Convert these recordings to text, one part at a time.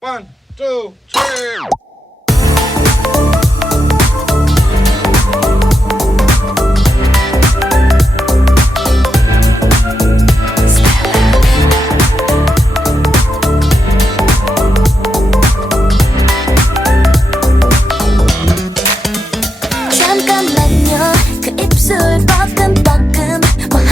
One, two, three.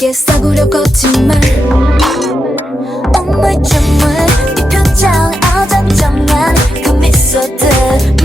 게 싸구려 거짓말 엄마 정말 네 표정 아작정만 그 미소들.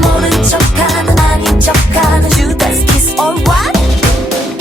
모른 척하는 아닌 척하는 Judas kiss or what?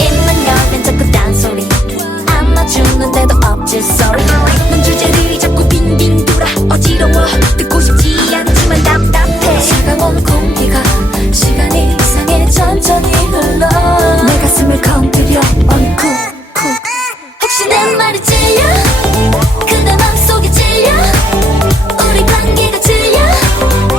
입만 열면 자꾸 딴소리. 안 맞추는데도 없지 sorry